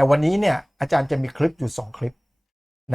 แต่วันนี้เนี่ยอาจารย์จะมีคลิปอยู่ 2 คลิป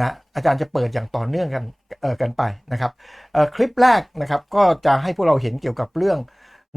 นะอาจารย์จะเปิดอย่างต่อเนื่องกันเออกันไปนะครับคลิปแรกนะครับก็จะให้พวกเราเห็นเกี่ยวกับเรื่อง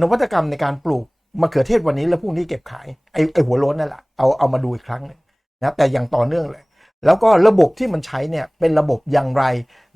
นวัตกรรมในการปลูกมะเขือเทศวันนี้แล้วพรุ่งนี้เก็บขายไอ้ไอ้หัวโล้นนั่นแหละเอาเอามาดูอีกครั้งนึงนะแต่อย่างต่อเนื่องเลย แล้วก็ระบบที่มันใช้เนี่ยเป็นระบบอย่างไร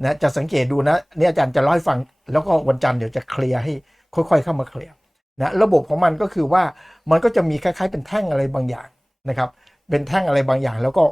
นะจะสังเกตดูนะนี่อาจารย์จะเล่าให้ฟัง แล้วก็วันจันทร์เดี๋ยวจะเคลียร์ให้ค่อย ๆ เข้ามาเคลียร์นะระบบของมันก็คือว่ามันก็จะมีคล้าย ๆ เป็นแท่งอะไรบางอย่างนะครับ เป็นแท่งอะไรบางอย่าง แล้วก็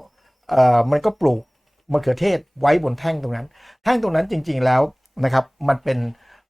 เอ่อมันก็ปลูกมะเขือเทศไว้บนแท่งตรงนั้น แท่งตรงนั้นจริง ๆแล้วนะครับ มันเป็น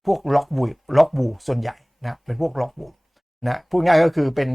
พวกล็อกบูล็อกบูส่วนใหญ่นะเป็นพวกล็อกบูนะพูดง่ายก็คือเป็น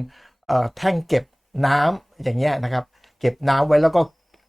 แท่งเก็บน้ำอย่างเงี้ยนะครับ เก็บน้ำไว้แล้วก็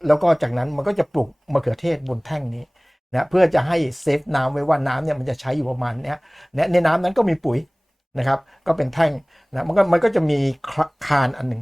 แล้วก็จากนั้นมันก็จะปลูกมะเขือเทศบนแท่งนี้นะเพื่อจะให้เซฟน้ำไว้ว่าน้ำเนี่ยมันจะใช้อยู่ประมาณเนี้ยนะในน้ำนั้นก็มีปุ๋ยนะครับ ก็เป็นแท่งนะมันก็มันก็จะมีคานอันหนึ่ง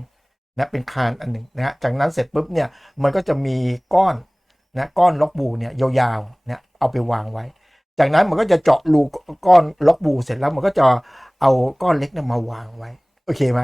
นะเป็นคานอันหนึ่งนะฮะจากนั้นเสร็จปุ๊บเนี่ยมันก็จะมีก้อนนะก้อนล็อกบูเนี่ยยาวๆเนี่ยเอาไปวางไว้ จากนั้นมันก็จะเจาะรูก้อนล็อกบูเสร็จแล้วมันก็จะเอาก้อนเล็กเนี่ยมาวางไว้โอเคไหม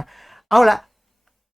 เอาละ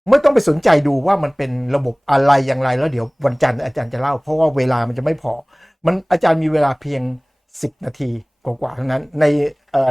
ไม่ต้องไปสนใจดูว่ามันเป็นระบบอะไรอย่างไรแล้วเดี๋ยววันจันทร์อาจารย์จะเล่า เพราะว่าเวลามันจะไม่พอ มันอาจารย์มีเวลาเพียง 10 นาทีกว่าๆเท่านั้นใน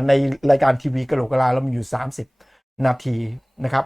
ในรายการทีวีกระโหลกกะลาเรามีอยู่ 30 นาทีนะครับ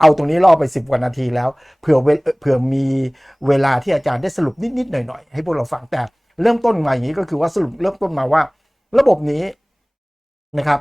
เอาตรงนี้ล่อไป 10 กว่านาทีแล้วเผื่อเวเผื่อมีเวลาที่อาจารย์ได้สรุปนิดๆหน่อยๆให้พวกเราฟังแต่เริ่มต้นมาอย่างนี้ก็คือว่าสรุปเริ่มต้นมาว่า ระบบนี้นะครับ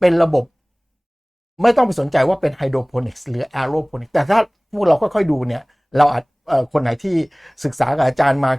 เป็นระบบไม่ต้องไปสนใจว่าเป็นไฮโดรโปนิกส์หรือแอโรโปนิกส์แต่ถ้าพวกเราค่อยๆดูเนี่ย เราอาจเอ่อคนไหนที่ศึกษากับอาจารย์มา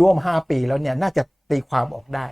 ร่วม 5 ปีแล้วเนี่ยน่าจะตีความออกได้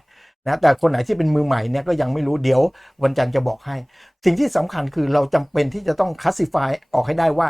นะแต่คนไหนที่เป็นมือใหม่เนี่ยก็ยังไม่รู้เดี๋ยววันจันทร์จะบอกให้ สิ่งที่สำคัญคือเราจำเป็นที่จะต้องคลาสสิฟายออกให้ได้ว่า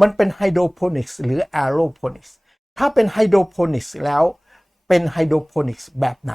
มันเป็นไฮโดรโปนิกส์หรือแอโรโปนิกส์ถ้าเป็นไฮโดรโปนิกส์แล้วเป็นไฮโดรโปนิกส์แบบไหน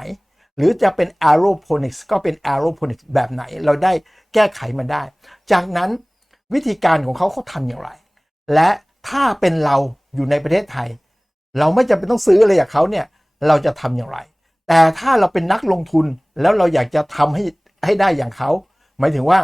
หรือจะเป็นแอโรโปนิกส์ก็เป็นแอโรโปนิกส์แบบไหน เราได้แก้ไขมันได้ จากนั้นวิธีการของเขาเขาทำอย่างไร และถ้าเป็นเราอยู่ในประเทศไทย เราไม่จำเป็นต้องซื้ออะไรจากเขาเนี่ยเราจะทำอย่างไร แต่ถ้าเราเป็นนักลงทุนแล้วเราอยากจะทำให้ให้ได้อย่างเขา หมายถึงว่า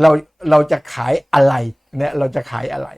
เราเราจะขายอะไรเนี่ยเราจะขายอะไร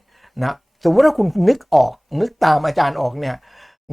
นะสมมติว่าคุณนึกออกนึกตามอาจารย์ออกเนี่ย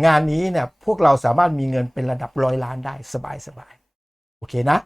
งานนี้เนี่ยพวกเราสามารถมีเงินเป็นระดับร้อยล้านได้สบายสบายๆโอเคนะ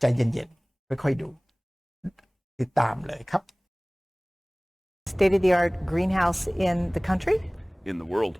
ใจเย็นๆค่อยๆดู ติดตามเลยครับ state of the art greenhouse in the country. in the world.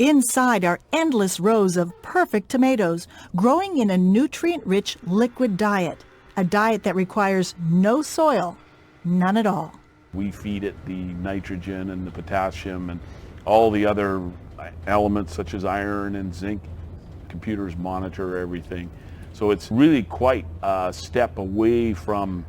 Inside are endless rows of perfect tomatoes growing in a nutrient rich liquid diet, a diet that requires no soil, none at all. We feed it the nitrogen and the potassium and all the other elements such as iron and zinc. Computers monitor everything. So it's really quite a step away from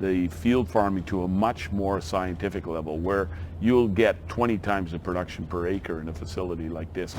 the field farming to a much more scientific level where you'll get 20 times the production per acre in a facility like this.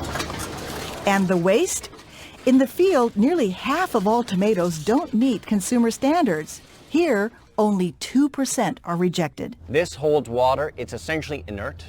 And the waste? In the field, nearly half of all tomatoes don't meet consumer standards. Here, only 2% are rejected. This holds water. It's essentially inert.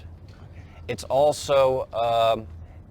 It's also um,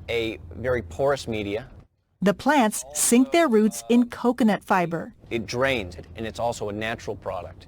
a very porous media. The plants sink their roots in coconut fiber. It drains, and it's also a natural product.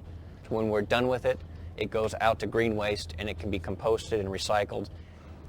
When we're done with it, it goes out to green waste, and it can be composted and recycled.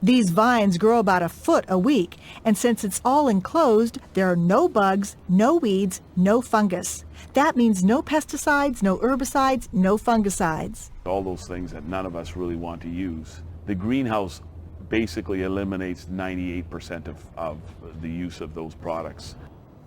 These vines grow about a foot a week, and since it's all enclosed, there are no bugs, no weeds, no fungus. That means no pesticides, no herbicides, no fungicides. All those things that none of us really want to use. The greenhouse basically eliminates 98% of, of the use of those products.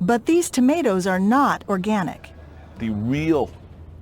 But these tomatoes are not organic. The real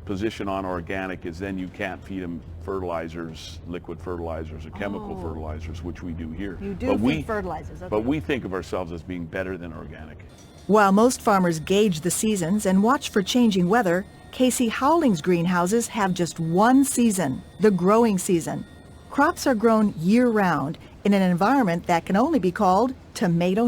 position on organic is then you can't feed them fertilizers, liquid fertilizers or chemical oh. fertilizers, which we do here. You do but feed we, fertilizers, okay. But we think of ourselves as being better than organic. While most farmers gauge the seasons and watch for changing weather, Casey Howling's greenhouses have just one season, the growing season. Crops are grown year-round in an environment that can only be called tomato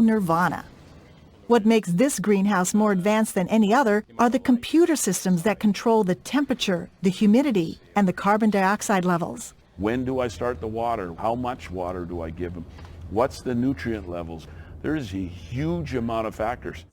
nirvana. What makes this greenhouse more advanced than any other are the computer systems that control the temperature, the humidity, and the carbon dioxide levels. When do I start the water? How much water do I give them? What's the nutrient levels? There's a huge amount of factors.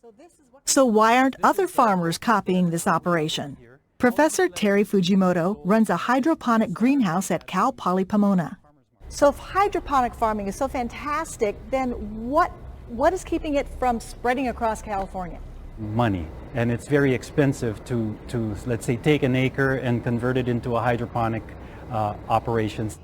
So why aren't other farmers copying this operation? Professor Terry Fujimoto runs a hydroponic greenhouse at Cal Poly Pomona. So if hydroponic farming is so fantastic, then what what is keeping it from spreading across California? money and it's very expensive to, to let's say take an acre and convert it into a hydroponic uh, operations.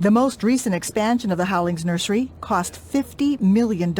The most recent expansion of the Howlings nursery cost $50 million.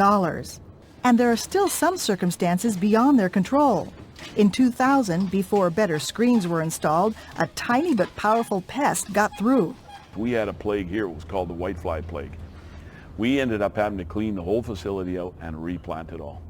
And there are still some circumstances beyond their control. In 2000, before better screens were installed, a tiny but powerful pest got through. We had a plague here, it was called the whitefly plague. We ended up having to clean the whole facility out and replant it all.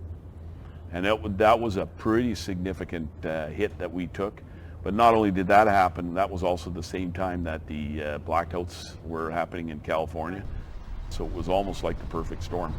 And that, that was a pretty significant uh, hit that we took. But not only did that happen, that was also the same time that the uh, blackouts were happening in California. So it was almost like the perfect storm.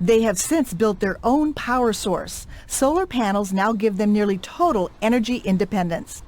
They have since built their own power source. Solar panels now give them nearly total energy independence.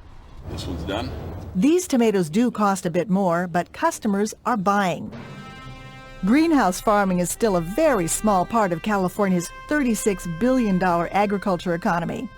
This one's done. These tomatoes do cost a bit more, but customers are buying. Greenhouse farming is still a very small part of California's $36 billion agriculture economy.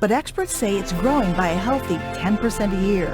But experts say it's growing by a healthy 10% a year.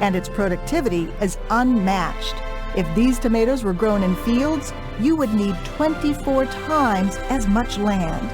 And its productivity is unmatched. If these tomatoes were grown in fields, you would need 24 times as much land.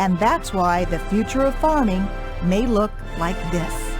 And that's why the future of farming may look like this.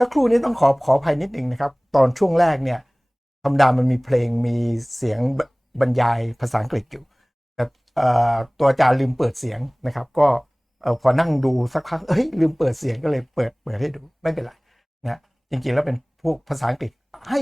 สักครู่นี้ต้องขอขออภัยนิดหนึ่งนะครับ ตอนช่วงแรกเนี่ยธรรมดามันมีเพลงมีเสียงบรรยายภาษาอังกฤษอยู่แต่ตัวอาจารย์ลืมเปิดเสียงนะครับ ก็พอนั่งดูสักพักเอ้ยลืมเปิดเสียงก็เลยเปิดเปิดให้ดูไม่เป็นไรนะจริงๆแล้วเป็นพวกภาษาอังกฤษให้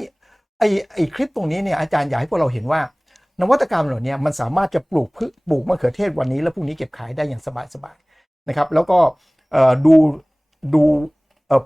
ไอไอคลิปตรงนี้เนี่ยอาจารย์อยากให้พวกเราเห็นว่า นวัตกรรมเหล่านี้มันสามารถจะปลูกพืชปลูกมะเขือเทศวันนี้ แล้วพรุ่งนี้เก็บขายได้อย่างสบายๆนะครับ แล้วก็ดูดู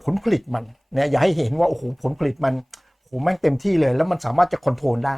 ผลผลิตมันเนี่ยอย่าให้เห็นว่าโอ้โหผลผลิตมันโอ้โหแม่งเต็มที่เลย แล้วมันสามารถจะคอนโทรลได้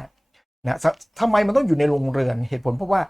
นะทำไมมันต้องอยู่ในโรงเรือนเหตุผลเพราะว่า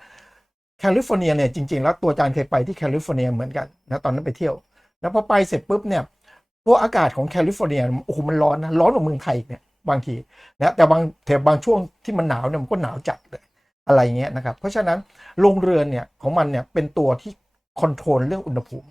แคลิฟอร์เนียเนี่ยจริงๆ แล้วตัวอาจารย์เคยไปที่แคลิฟอร์เนียเหมือนกันนะตอนนั้นไปเที่ยว แล้วพอไปเสร็จปุ๊บเนี่ยตัวอากาศของแคลิฟอร์เนียโอ้โหมันร้อนนะร้อนกว่าเมืองไทยเนี่ยบางทีนะแต่บางแถบบางช่วงที่มันหนาวเนี่ยมันก็หนาวจัดเลยอะไรเงี้ยนะครับเพราะฉะนั้นโรงเรือนเนี่ยของมันเนี่ยเป็นตัวที่คอนโทรลเรื่องอุณหภูมิ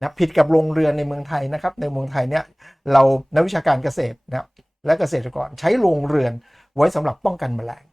นะผิดกับโรงเรือนในเมืองไทยนะครับ ในเมืองไทยเนี่ยเรานักวิชาการเกษตรนะและเกษตรกรใช้โรงเรือนไว้สำหรับป้องกันแมลง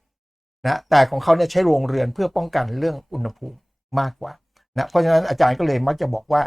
นะแต่ของเขาเนี่ยใช้โรงเรือนเพื่อป้องกันเรื่องอุณหภูมิมากกว่านะเพราะฉะนั้นอาจารย์ก็เลยมักจะบอกว่า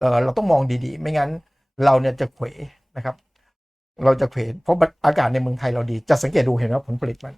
เออเราต้องมองดีๆ ไม่งั้นเราเนี่ยจะเขวนะครับ เราจะเขวเพราะอากาศในเมืองไทยเราดี จะสังเกตดูเห็นว่าผลผลิตมัน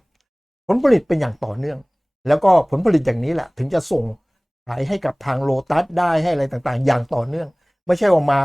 ผลผลิตเป็นอย่างต่อเนื่อง แล้วก็ผลผลิตอย่างนี้แหละถึงจะส่งายให้กับทางโลตัสได้ให้อะไรต่างๆ อย่างต่อเนื่อง ไม่ใช่ว่ามา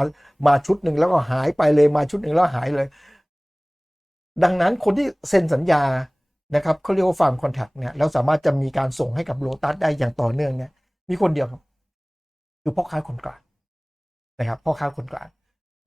มาชุดหนึ่งแล้วก็หายไปเลยมาชุดหนึ่งแล้วหายเลย ดังนั้นคนที่เซ็นสัญญานะครับเขาเรียกว่าฟาร์มคอนแทคเนี่ยแล้วสามารถจะมีการส่งให้กับโลตัสได้อย่างต่อเนื่องเนี่ยมีคนเดียวครับ คือพ่อค้าคนกลางนะครับพ่อค้าคนกลาง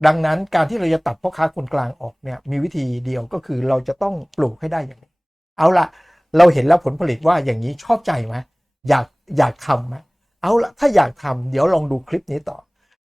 ดังนั้นการที่เราจะตัดพ่อค้าคนกลางออกเนี่ยมีวิธีเดียวก็คือเราจะต้องปลูกให้ได้อย่างนี้ เอาละเราเห็นแล้วผลผลิตว่าอย่างนี้ชอบใจไหมอยากอยากทำไหม เอาละถ้าอยากทำเดี๋ยวลองดูคลิปนี้ต่อ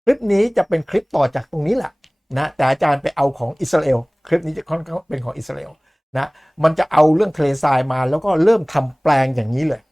คลิปนี้จะเป็นคลิปต่อจากตรงนี้แหละนะแต่อาจารย์ไปเอาของอิสราเอลคลิปนี้จะค่อนข้างเป็นของอิสราเอลนะมันจะเอาเรื่องทะเลทรายมา แล้วก็เริ่มทำแปลงอย่างนี้เลย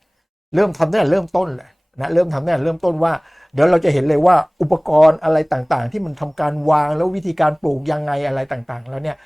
เริ่มทำตั้งแต่เริ่มต้นเลยนะเริ่มทำตั้งแต่เริ่มต้นว่า เดี๋ยวเราจะเห็นเลยว่าอุปกรณ์อะไรต่างๆ ที่มันทำการวางแล้ววิธีการปลูกยังไงอะไรต่างๆ แล้วเนี่ย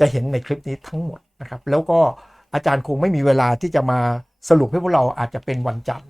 จะเห็นในคลิปนี้ทั้งหมดนะครับ แล้วก็อาจารย์คงไม่มีเวลาที่จะมาสรุปให้พวกเราอาจจะเป็นวันจันทร์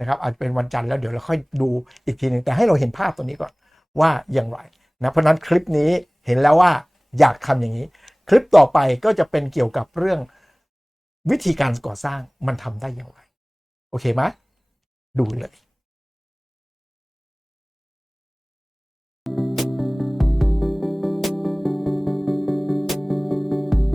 นะครับอาจจะเป็นวันจันทร์แล้วเดี๋ยวเราค่อยดูอีกทีหนึ่งแต่ให้เราเห็นภาพตัวนี้ก่อนว่าอย่างไรนะเพราะนั้นคลิปนี้เห็นแล้วว่าอยากทำอย่างนี้ คลิปต่อไปก็จะเป็นเกี่ยวกับเรื่องวิธีการก่อสร้างมันทำได้อย่างไร โอเคไหมดูเลย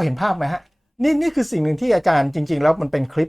เราเห็นภาพไหมฮะนี่นี่คือสิ่งหนึ่งที่อาจารย์จริง ๆ แล้วมันเป็นคลิป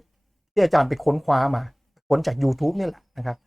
ที่อาจารย์ไปค้นคว้ามาค้นจาก YouTube นี่แหละนะครับ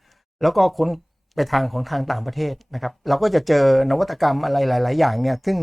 แล้วก็ค้นไปทางของทางต่างประเทศนะครับ เราก็จะเจอนวัตกรรมอะไรหลาย ๆ อย่างเนี่ยซึ่ง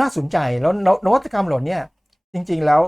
น่าสนใจแล้วนวนวัตกรรมเหล่านี้จริง ๆ แล้ว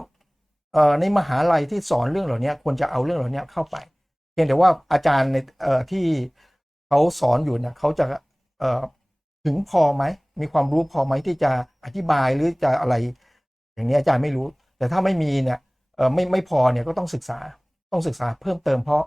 ในมหาลัยที่สอนเรื่องเหล่านี้ควรจะเอาเรื่องเหล่านี้เข้าไปเพียงแต่ว่าอาจารย์ในที่เขาสอนอยู่เนี่ยเขาจะถึงพอไหมมีความรู้พอไหมที่จะอธิบายหรือจะอะไร อย่างนี้อาจารย์ไม่รู้ แต่ถ้าไม่มีเนี่ยไม่ไม่พอเนี่ยก็ต้องศึกษาต้องศึกษาเพิ่มเติมเพราะ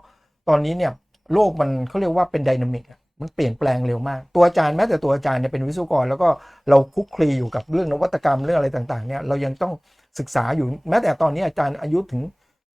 ตอนนี้เนี่ยโลกมันเขาเรียกว่าเป็นไดนามิกมันเปลี่ยนแปลงเร็วมาก ตัวอาจารย์แม้แต่ตัวอาจารย์เนี่ยเป็นวิศวกร แล้วก็เราคลุกคลีอยู่กับเรื่องนวัตกรรมเรื่องอะไรต่างๆเนี่ยเรายังต้องศึกษาอยู่แม้แต่ตอนนี้อาจารย์อายุถึง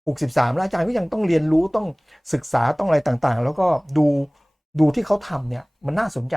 63 แล้วอาจารย์ก็ยังต้องเรียนรู้ต้องศึกษาต้องอะไรต่างๆ แล้วก็ดูดูที่เขาทำเนี่ยมันน่าสนใจ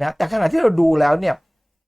นะแต่ขณะที่เราดูแล้วเนี่ย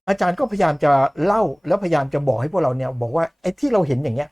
อาจารย์ก็พยายามจะเล่าแล้วพยายามจะบอกให้พวกเราเนี่ย บอกว่าไอ้ที่เราเห็นอย่างเงี้ย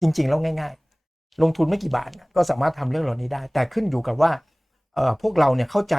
จริงๆแล้วง่าย ๆ ลงทุนไม่กี่บาทก็สามารถทำเรื่องเหล่านี้ได้ แต่ขึ้นอยู่กับว่าเอ่อพวกเราเนี่ยเข้าใจ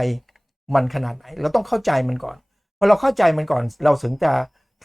มันขนาดไหน เราต้องเข้าใจมันก่อนพอเราเข้าใจมันก่อน เราถึงจะ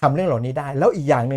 ทำเรื่องเหล่านี้ได้ แล้วอีกอย่างหนึ่ง